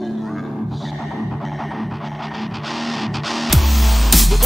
We're one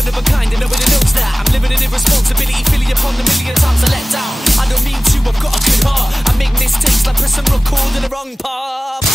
of a kind and nobody knows that. I'm living in irresponsibility, feeling upon the million times I let down. I don't mean to, I've got a good heart. I make mistakes like pressing record in the wrong part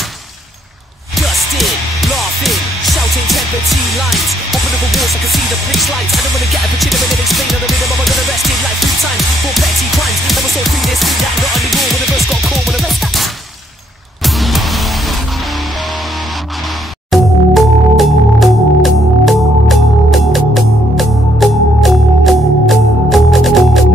Dusted, laughing, shouting temper T lines Hopping over walls, I can see the police lights. I don't wanna get up and chill a minute, explain on the rhythm. I'm gonna rest arrested like three times for petty crimes. Never saw free this, free that, not anymore. When the first got caught, when I first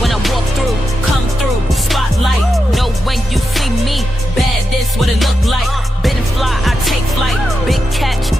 When I walk through, come through, spotlight. Know when you see me, bad this what it look like. Been fly, I take flight. Big catch,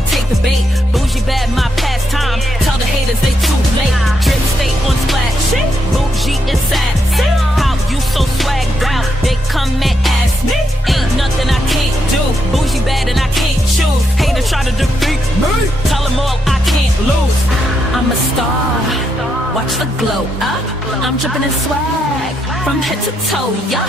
Watch the glow up. I'm dripping in swag from head to toe, yeah.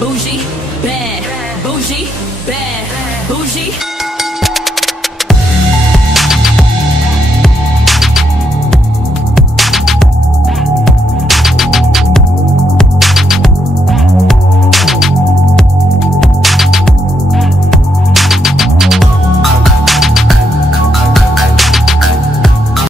Bougie, bad, bougie, bad, bougie.